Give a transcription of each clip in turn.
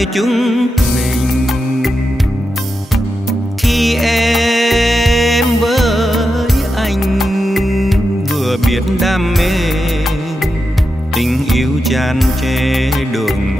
hai chúng mình. Khi em với anh vừa biết đam mê, tình yêu tràn trề đường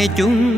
hai chúng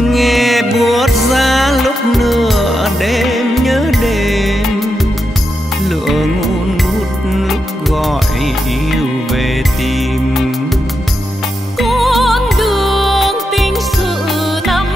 nghe buốt ra lúc nửa đêm nhớ đêm. Lửa ngùn ngút lúc gọi yêu về tìm. Con đường tình sự năm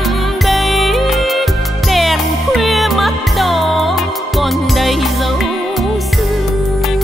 đây đèn khuya mắt đỏ còn đầy dấu xưa đường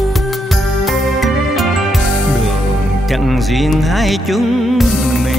chẳng riêng hai chúng mình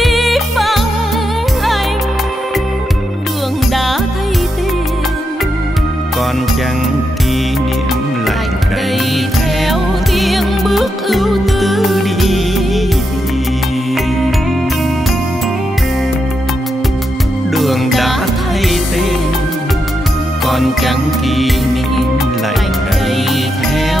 còn chẳng kỷ niệm lạnh đầy theo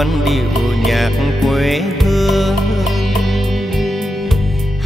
buồn điệu nhạc quê hương.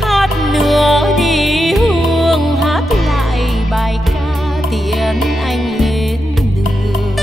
Hát nữa đi hương hát lại bài ca tiễn anh lên đường.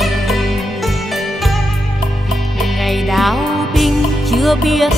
Ngày đáo binh chưa biết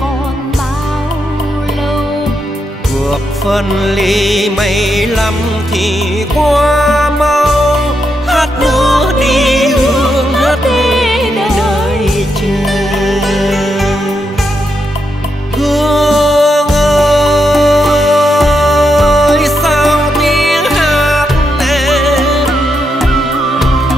còn bao lâu. Cuộc phân ly mấy lắm thì qua mau. Hát nữa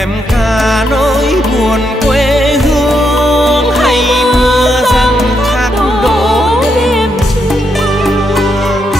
em ca nỗi buồn quê hương hay mưa răng thác đổ đêm trường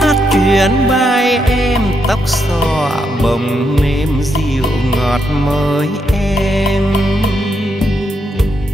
hát chuyện vai em, tóc xõa bồng mềm dịu ngọt mời em.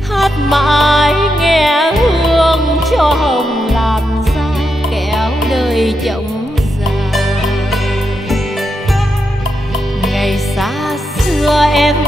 Hát mãi nghe hương cho hồng làm da kéo đời chồng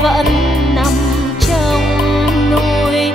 vẫn nằm trong nôi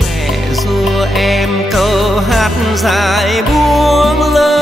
mẹ dù em câu hát dài buông lời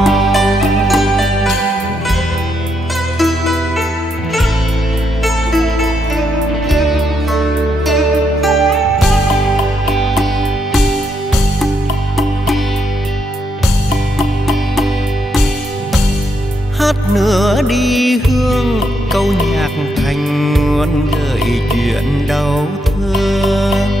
thành nguồn lời chuyện đau thương.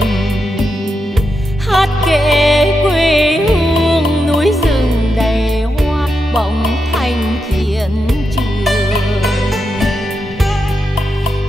Hát kể quê hương núi rừng đầy hoa bóng thành chiến trường.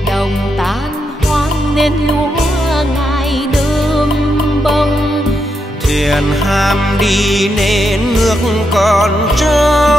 Đồng tan hoang nên lúa ngày đơm bông. Thuyền ham đi nên nước còn trôi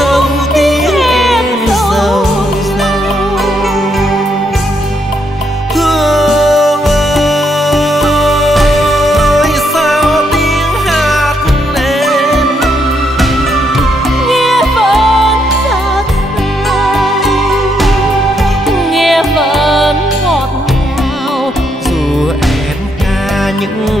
những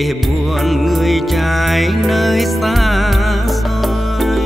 để buồn người trai nơi xa xôi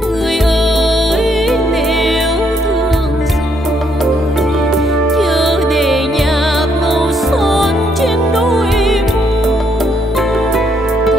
người ơi nếu thương rồi chớ để nhà màu son trên đôi môi.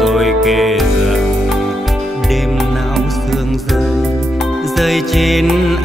tôi kể rằng đêm nào sương rơi rơi trên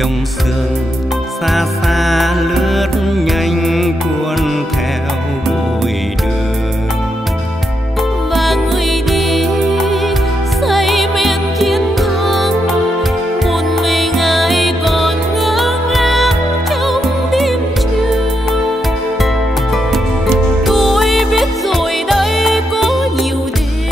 trong sương xa xa lướt nhanh.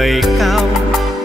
Trời cao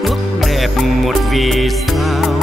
ước đẹp một vì sao?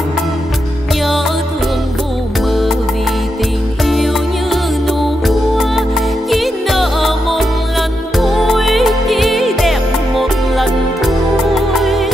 Nhớ thương vu mơ vì tình yêu như nụ hoa chỉ nợ một lần thôi chỉ đẹp một lần thôi.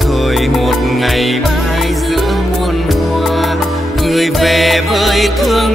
Rồi một ngày mai giữa muôn hoa người về với thương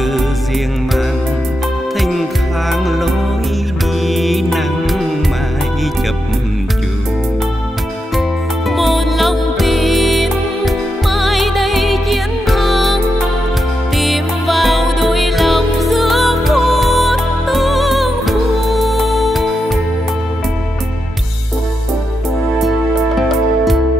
tư riêng mang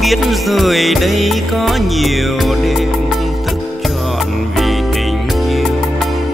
biết rồi đây có nhiều đêm thức trọn vì tình yêu.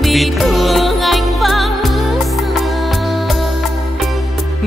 Vì thương anh vắng xa.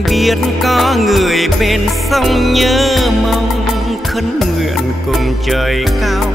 biết có người bên sông nhớ mong khấn nguyện cùng trời cao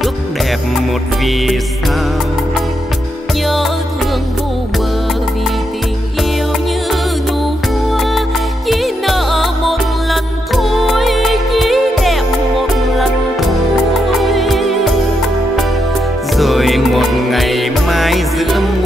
ước đẹp một vì sao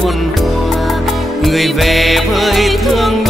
muôn hoa người về với thương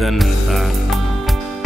dần hàng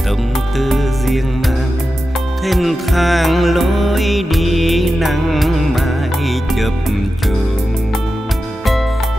tâm tư riêng mang thênh thang lối đi nắng mai chập chờn.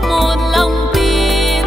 Một lòng tin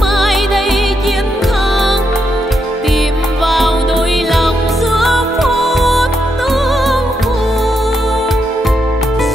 mai đây chiến thắng. Tìm vào đôi lòng giữa phút tương phùng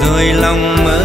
rời lòng mơ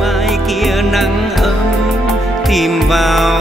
mai kia nắng ấm. Tìm vào